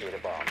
locate a bomb.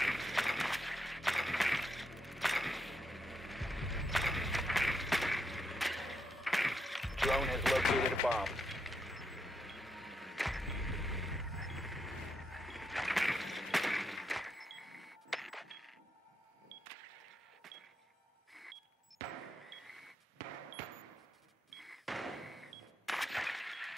Drone has located a bomb.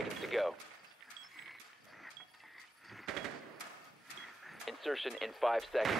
Seconds to go. Insertion in 5 seconds.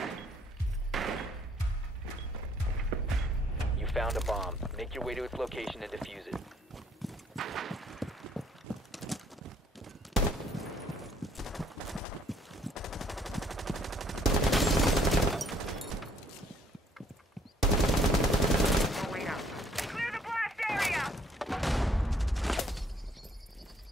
You found a bomb. Make your way to its location and defuse it.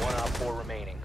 One op 4 remaining.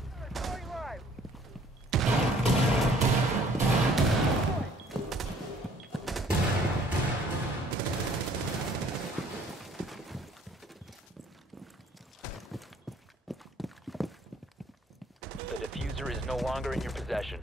The defuser is no longer in your possession.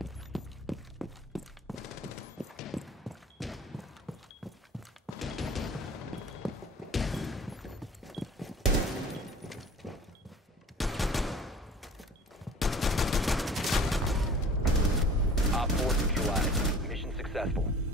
Successful.